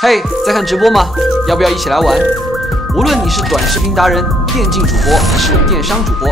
嘿，在看直播吗？要不要一起来玩？无论你是短视频达人、电竞主播还是电商主播，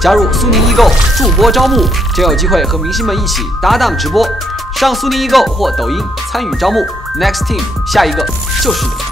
加入苏宁易购助播招募，就有机会和明星们一起搭档直播。上苏宁易购或抖音参与招募，Next Team，下一个就是你。